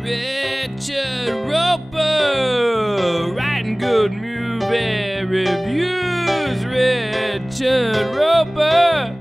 Richard Roeper, writing good movie reviews. Richard Roeper,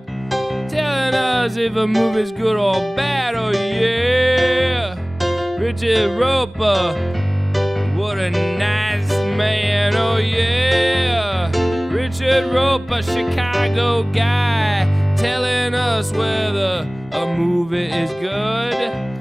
telling us if a movie's good or bad. Oh yeah, Richard Roeper, what a nice man. Oh yeah, Richard Roeper, Chicago guy, telling us whether a movie is good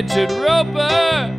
Richard Roeper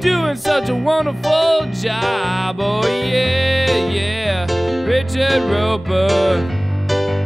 doing such a wonderful job. Oh yeah, yeah, Richard Roeper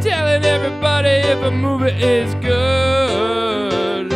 telling everybody if a movie is good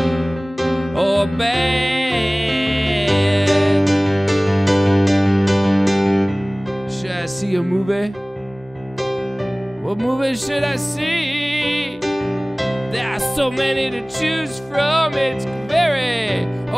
or bad. Should I see a movie? What movie should I see? There are so many to choose from, it's very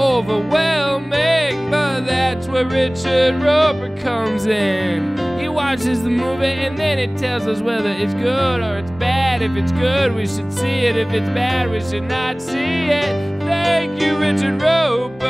overwhelming. But that's where Richard Roeper comes in. He watches the movie and then he tells us whether it's good or it's bad. If it's good, we should see it. If it's bad, we should not see it. Thank you, Richard Roeper.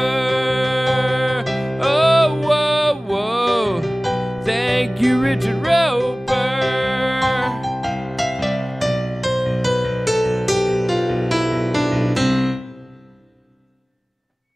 Oh, whoa, whoa. Thank you, Richard Roeper.